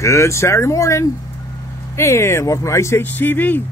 Good Saturday morning, and welcome to Ice Age TV,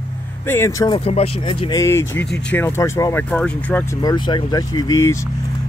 the internal combustion engine age YouTube channel. Talks about all my cars and trucks and motorcycles, SUVs.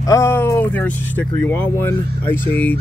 Oh, there's a sticker. You want one? Ice Age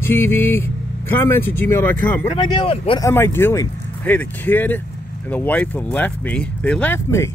TV. Comments at gmail.com. What am I doing? What am I doing? Hey, the kid and the wife have left me. They left me.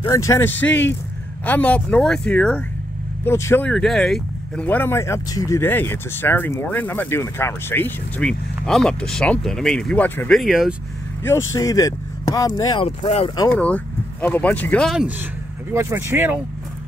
They're in Tennessee. I'm up north here. A little chillier day. And what am I up to today? It's a Saturday morning. I'm not doing the conversations. I mean, I'm up to something. I mean, if you watch my videos, you'll see that I'm now the proud owner of a bunch of guns. If you watch my channel,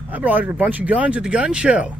I brought a bunch of guns at the gun show.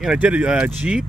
And I did a Jeep,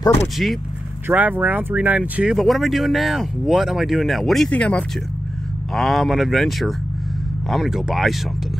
purple Jeep, drive around 392. But what am I doing now? What am I doing now? What do you think I'm up to? I'm on an adventure. I'm going to go buy something.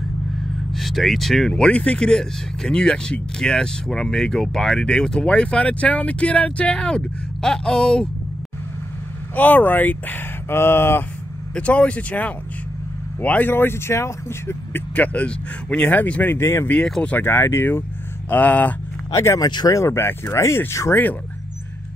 Stay tuned. What do you think it is? Can you actually guess what I may go buy today with the wife out of town, the kid out of town? Uh-oh. All right. Uh, it's always a challenge. Why is it always a challenge? because when you have these many damn vehicles like I do, uh, I got my trailer back here. I need a trailer.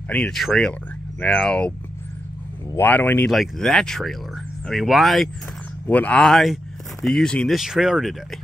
I need a trailer. Now, why do I need like that trailer? I mean, why would I be using this trailer today?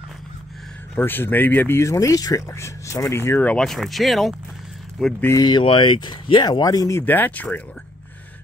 Versus maybe I'd be using one of these trailers. Somebody here uh, watching my channel would be like, yeah, why do you need that trailer?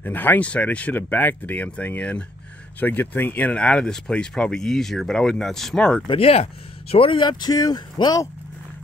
In hindsight, I should have backed the damn thing in so I get the thing in and out of this place probably easier, but I was not smart. But yeah, so what are we up to? Well,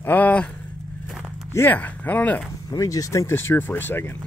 uh, yeah, I don't know. Let me just think this through for a second.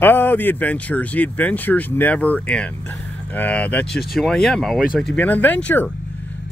Oh, the adventures. The adventures never end. Uh, that's just who I am. I always like to be an adventure.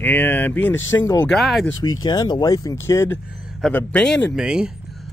And being a single guy this weekend, the wife and kid have abandoned me.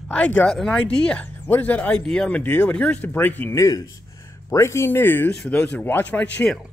I got an idea. What is that idea I'm going to do? But here's the breaking news. Breaking news for those that watch my channel.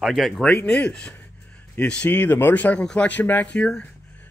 I got great news. You see the motorcycle collection back here?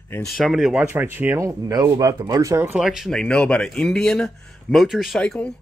And somebody that watch my channel know about the motorcycle collection. They know about an Indian motorcycle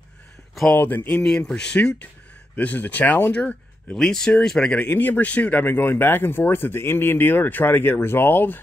called an Indian Pursuit. This is the Challenger. Elite Series, but I got an Indian Pursuit. I've been going back and forth with the Indian dealer to try to get resolved.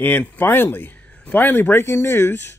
And finally, finally breaking news,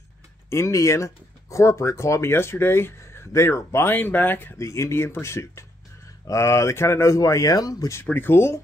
Indian Corporate called me yesterday. They are buying back the Indian Pursuit. Uh, they kind of know who I am, which is pretty cool.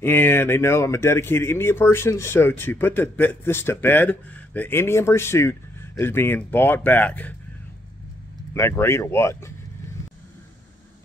And they know I'm a dedicated Indian person. So to put the, this to bed, the Indian Pursuit is being bought back. Isn't that great or what?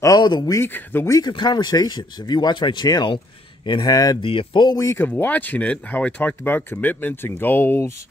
Oh, the week, the week of conversations. If you watch my channel and had the full week of watching it, how I talked about commitments and goals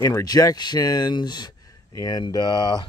and rejections and uh,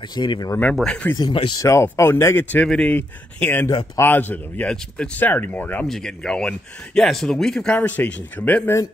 I can't even remember everything myself. Oh, negativity and uh, positive. Yeah, it's, it's Saturday morning. I'm just getting going. Yeah, so the week of conversations, commitment,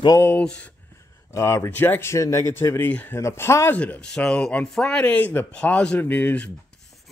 goals, uh, rejection, negativity, and the positive. So on Friday, the positive news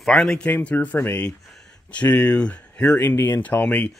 finally came through for me to hear Indian tell me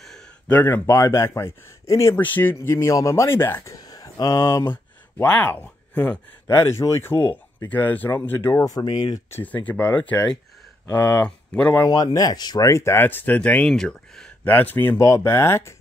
they're going to buy back my Indian Pursuit and give me all my money back. Um, wow, that is really cool because it opens a door for me to think about, okay, uh, what do I want next, right? That's the danger. That's being bought back.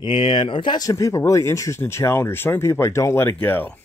And I've got some people really interested in Challengers. Some people like, don't let it go.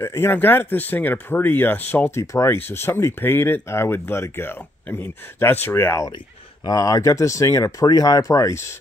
Uh, you know, I've got this thing at a pretty uh, salty price. If somebody paid it, I would let it go. I mean, that's the reality. Uh, I got this thing at a pretty high price.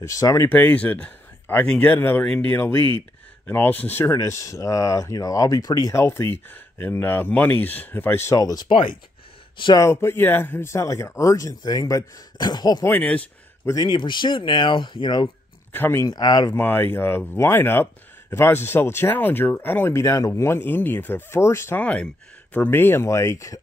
If somebody pays it, I can get another Indian Elite. In all sincereness, uh, you know, I'll be pretty healthy in uh, monies if I sell this bike. So, but yeah, it's not like an urgent thing. But the whole point is, with Indian Pursuit now, you know, coming out of my uh, lineup, if I was to sell the Challenger, I'd only be down to one Indian for the first time for me in like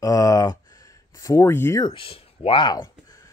uh, four years. Wow.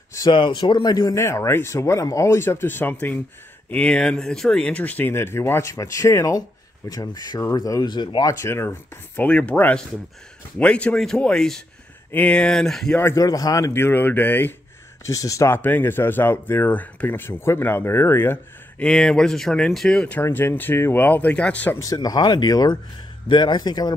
So, so what am I doing now, right? So what I'm always up to something, and it's very interesting that if you watch my channel, which I'm sure those that watch it are fully abreast of way too many toys. And know, I go to the Honda dealer the other day just to stop in because I was out there picking up some equipment out in their area. And what does it turn into? It turns into, well, they got something sitting in the Honda dealer that I think I'm going to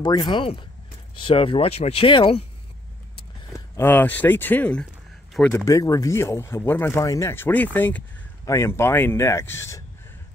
bring home. So if you're watching my channel, uh, stay tuned for the big reveal of what am I buying next. What do you think I am buying next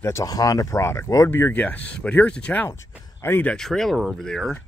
that's a Honda product? What would be your guess? But here's the challenge. I need that trailer over there.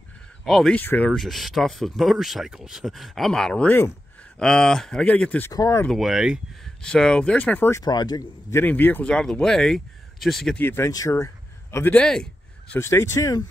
All these trailers are stuffed with motorcycles. I'm out of room. Uh, I got to get this car out of the way. So there's my first project, getting vehicles out of the way just to get the adventure of the day. So stay tuned.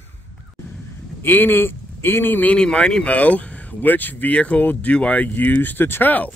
Eeny, eeny, meeny, miny, mo. Which vehicle do I use to tow?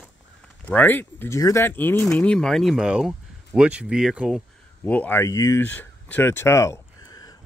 Right? Did you hear that? Eeny, meeny, miny, mo. Which vehicle will I use to tow?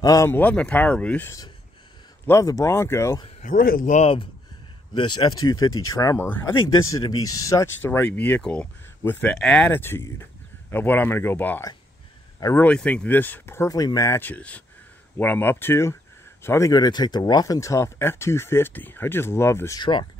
Um, love my power boost. Love the Bronco. I really love this F-250 Tremor. I think this is to be such the right vehicle with the attitude of what I'm going to go buy. I really think this perfectly matches what I'm up to. So I think I'm going to take the rough and tough F-250. I just love this truck.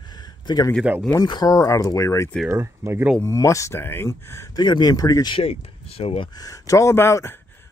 I think I can get that one car out of the way right there. My good old Mustang. I think I'd be in pretty good shape. So uh, it's all about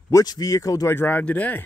which vehicle do I drive today.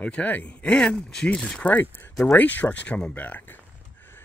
Okay. And, Jesus Christ, the race truck's coming back.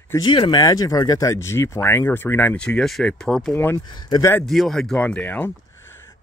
Could you even imagine if I got that Jeep Wrangler 392 yesterday, purple one, if that deal had gone down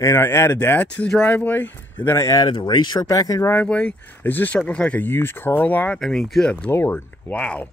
and I added that to the driveway and then I added the race truck back in the driveway, is this starting to look like a used car lot? I mean, good Lord. Wow.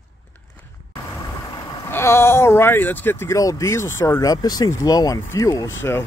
All right, let's get the good old diesel started up. This thing's low on fuel, so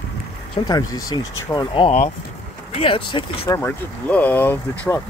sometimes these things turn off. But yeah, let's take the Tremor. I just love the truck.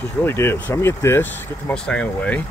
Just really do. So I'm gonna get this, get the Mustang of the way,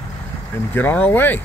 and get on our way.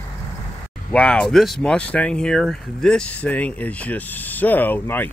Wow, this Mustang here, this thing is just so nice.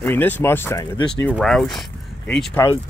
I mean, this Mustang, with this new Roush H-pipe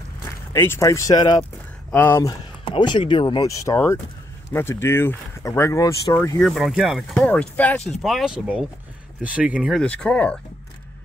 H-pipe setup. Um, I wish I could do a remote start. I'm going to to do a regular start here, but I'll get out of the car as fast as possible just so you can hear this car.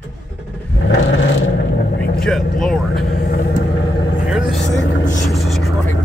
I mean, good Lord. You hear this thing? Jesus Christ.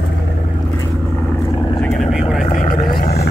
Is it going to be what I think it is?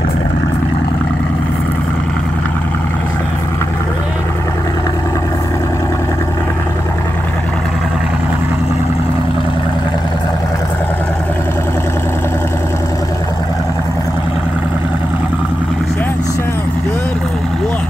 Does that sound good or what?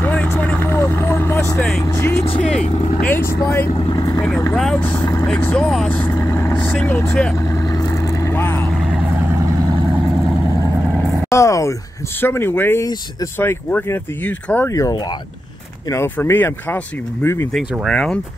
2024 Ford Mustang GT H-pipe and a Roush exhaust single tip. Wow. Oh, in so many ways, it's like working at the used car dealer a lot. You know, for me, I'm constantly moving things around.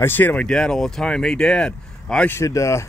I say to my dad all the time, hey, dad, I should uh,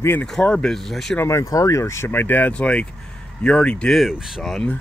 be in the car business. I should own my own car dealership. My dad's like, you already do, son.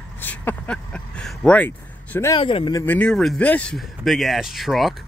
right. So now I got to maneuver this big ass truck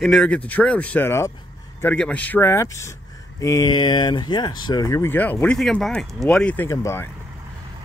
in there, get the trailer set up. Got to get my straps. And yeah, so here we go. What do you think I'm buying? What do you think I'm buying?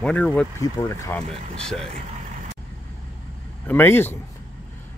Wonder what people are going to comment and say. Amazing.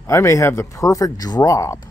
I may have the perfect drop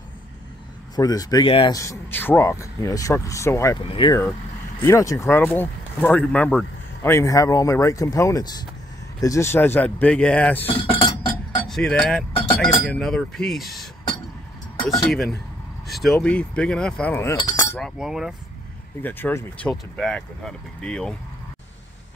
for this big ass truck. You know, this truck is so high up in the air. You know what's incredible? I've already remembered I don't even have all my right components. Because this has that big ass, see that? I gotta get another piece. Let's even still be big enough. I don't know. Drop low enough. I think that chair's me tilted back, but not a big deal.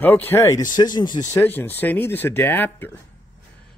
Okay, decisions, decisions. Say I need this adapter.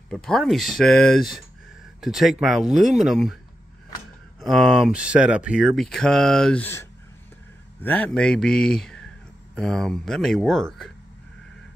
But part of me says to take my aluminum um, setup here because that may be, um, that may work.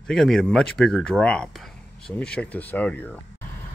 I think I need a much bigger drop. So let me check this out here.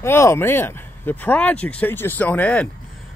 Oh man, the projects, they just don't end.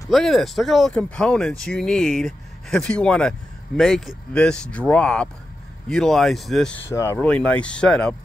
Look at this, look at all the components you need if you wanna make this drop, utilize this uh, really nice setup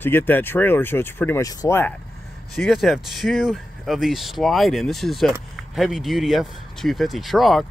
to get that trailer so it's pretty much flat. So you have to have two of these slide in. This is a heavy duty F-250 truck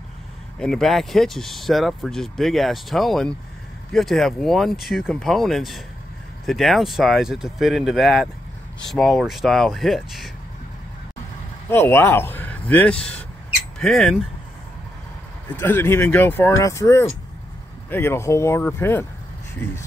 and the back hitch is set up for just big ass towing. You have to have one, two components to downsize it to fit into that smaller style hitch. Oh wow, this pin, it doesn't even go far enough through. I get a whole longer pin. Jeez.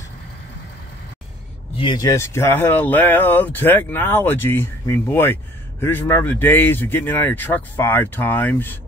You just gotta love technology. I mean, boy, who doesn't remember the days of getting in on your truck five times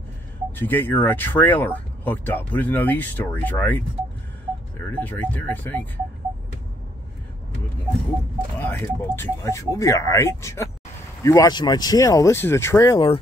to get your uh, trailer hooked up? Who doesn't know these stories, right? There it is right there, I think. Ooh, I hit both too much. We'll be all right. You're watching my channel. This is a trailer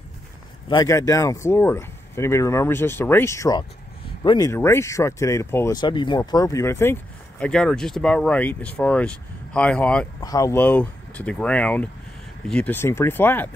that I got down in Florida. If anybody remembers this, the race truck. Really need a race truck today to pull this. That'd be more appropriate. But I think I got her just about right as far as high, hot, how low to the ground. to keep this thing pretty flat.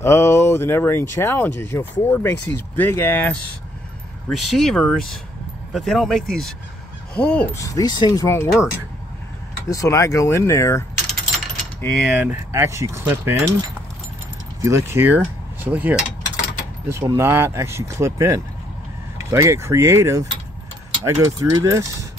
Oh, the never-ending challenges. You know, Ford makes these big-ass receivers, but they don't make these holes. These things won't work. This will not go in there and actually clip in. If you look here, so look here. This will not actually clip in. So I get creative. I go through this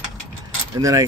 and then I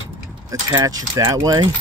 attach it that way.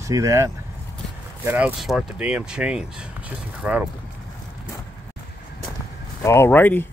See that? Got to outsmart the damn chains. It's just incredible. Alrighty.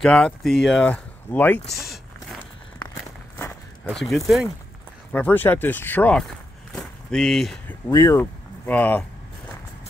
Got the uh, lights. That's a good thing. When I first got this truck, the rear uh,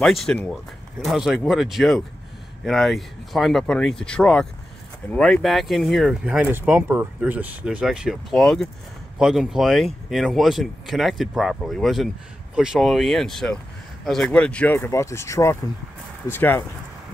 lights didn't work. And I was like, what a joke. And I climbed up underneath the truck and right back in here behind this bumper, there's a there's actually a plug, plug and play, and it wasn't connected properly. It wasn't pushed all the way in. So I was like, what a joke. I bought this truck and it's got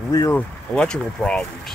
rear electrical problems.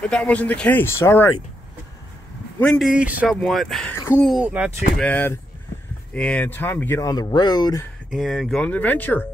But that wasn't the case. All right. Windy, somewhat. Cool, not too bad. And time to get on the road and go on an adventure.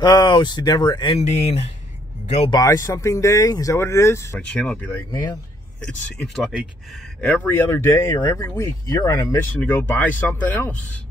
Oh, it's the never ending go buy something day. Is that what it is? My channel would be like, man, it seems like every other day or every week you're on a mission to go buy something else.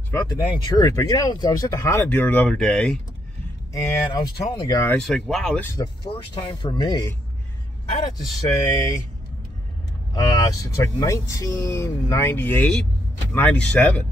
It's about the dang truth. But you know, I was at the Honda dealer the other day and I was telling the guys, like, wow, this is the first time for me. I'd have to say, uh, since like 1998, 97,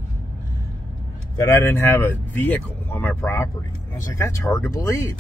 that I didn't have a vehicle on my property. And I was like, that's hard to believe.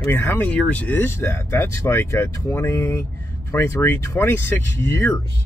I mean, how many years is that? That's like a 20, 23, 26 years.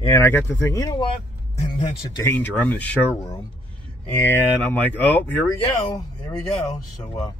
And I got to think, you know what? And that's a danger. I'm in the showroom. And I'm like, oh, here we go. Here we go. So, uh,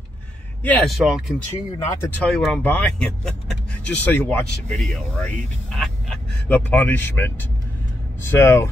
yeah, so I'll continue not to tell you what I'm buying. Just so you watch the video, right? the punishment. So,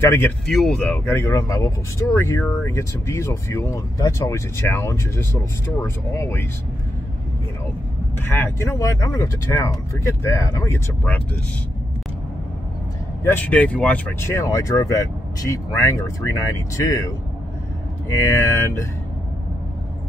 got to get fuel, though. Got to go to my local store here and get some diesel fuel. And that's always a challenge, because this little store is always, packed. You know what? I'm to go up to town. Forget that. I'm to get some breakfast. Yesterday, if you watch my channel, I drove that Jeep Wrangler 392. And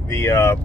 the, uh,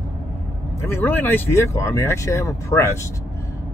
I mean, really nice vehicle. I mean, actually, I'm impressed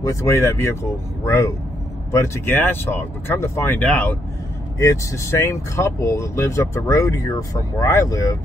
with the way that vehicle rode. But it's a gas hog. But come to find out, it's the same couple that lives up the road here from where I live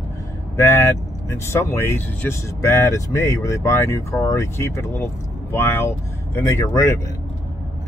that in some ways is just as bad as me, where they buy a new car, they keep it a little while, then they get rid of it.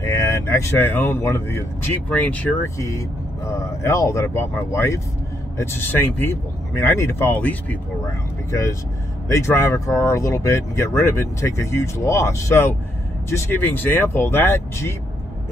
And actually, I own one of the Jeep Grand Cherokee uh, L that I bought my wife. It's the same people. I mean, I need to follow these people around because they drive a car a little bit and get rid of it and take a huge loss. So, just give you an example, that Jeep,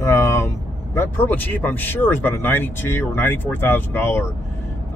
um, that purple Jeep, I'm sure is about a ninety-two or ninety-four thousand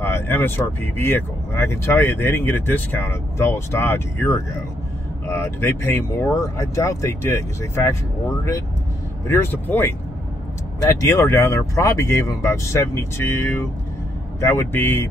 uh, MSRP vehicle, and I can tell you they didn't get a discount at Dulles Dodge a year ago. Uh, did they pay more? I doubt they did because they factory ordered it. But here's the point: that dealer down there probably gave them about seventy-two. That would be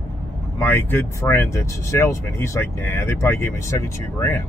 my good friend that's a salesman, he's like, nah, they probably gave me 72 grand.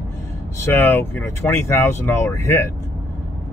So, you know, $20,000 hit.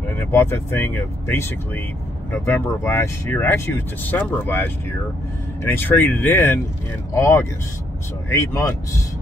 And they bought that thing of basically November of last year. Actually, it was December of last year. And they traded in in August. So eight months.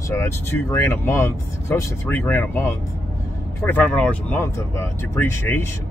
So that's two grand a month, close to three grand a month, $2,500 a month of uh, depreciation.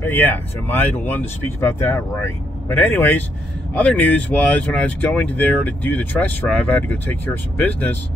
But yeah, so am I the one to speak about that? Right. But anyways, other news was when I was going to there to do the test drive, I had to go take care of some business,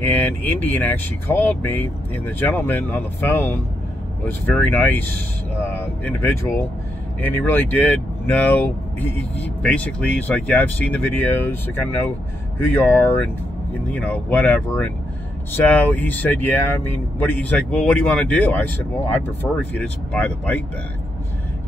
and Indian actually called me, and the gentleman on the phone was a very nice uh, individual, and he really did know. He, he, basically he's like, yeah, I've seen the videos. Like I know who you are, and, and you know whatever, and. So he said, "Yeah, I mean, what?" he's like, "Well, what do you want to do?" I said, "Well, I prefer if you just buy the bike back."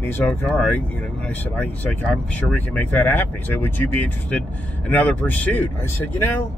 And he's like, all right, you know, I said, I, he's like, I'm sure we can make that happen. He said, would you be interested in another pursuit? I said, you know,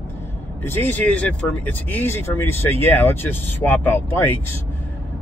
as easy as it for me, it's easy for me to say, yeah, let's just swap out bikes.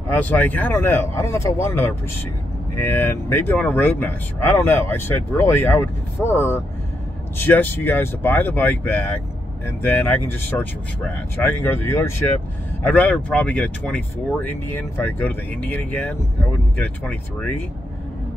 I was like, I don't know. I don't know if I want another pursuit. And maybe on a Roadmaster. I don't know. I said, really, I would prefer just you guys to buy the bike back and then I can just start from scratch. I can go to the dealership. I'd rather probably get a 24 Indian if I go to the Indian again. I wouldn't get a 23.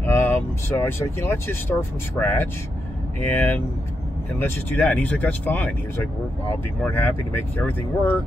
Um, so I said, you know, let's just start from scratch and and let's just do that. And he's like, that's fine. He was like, I'll be more than happy to make everything work.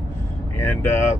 And uh,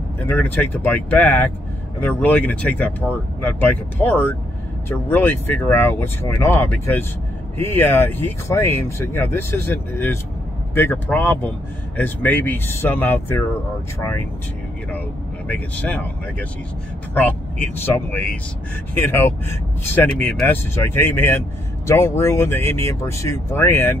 and they're going to take the bike back, and they're really going to take that part, that bike apart, to really figure out what's going on because he uh, he claims that you know this isn't as big a problem as maybe some out there are trying to you know make it sound. I guess he's probably in some ways, you know, sending me a message like, "Hey man, don't ruin the Indian Pursuit brand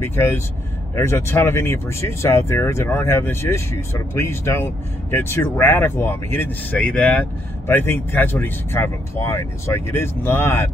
because." There's a ton of Indian pursuits out there that aren't having this issue, so please don't get too radical on me. He didn't say that, but I think that's what he's kind of implying. It's like it is not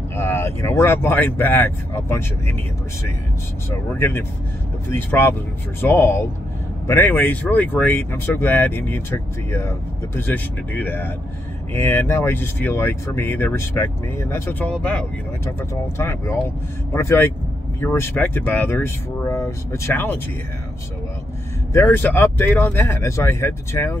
uh, you know, we're not buying back a bunch of Indian pursuits. So we're getting the, the, these problems resolved. But anyways, really great. I'm so glad Indian took the uh, the position to do that. And now I just feel like, for me, they respect me, and that's what it's all about. You know, I talk about that all the time. We all want to feel like you're respected by others for uh, a challenge you have. So uh, there's the update on that as I head to town,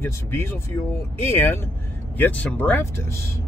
get some diesel fuel, and get some Breftus.